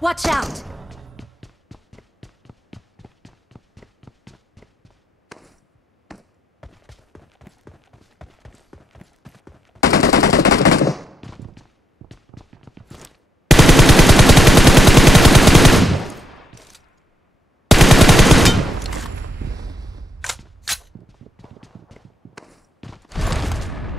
Watch out!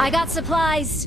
I got supplies.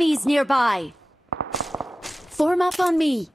Enemies nearby! Form up on me!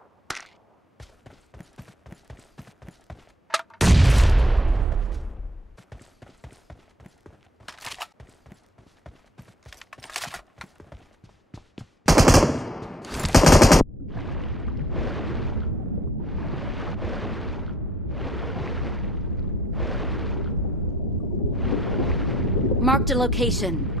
Marked a location.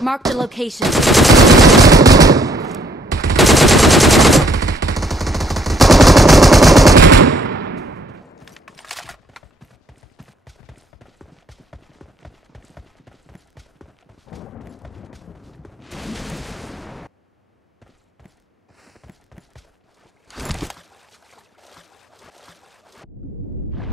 Mark the location.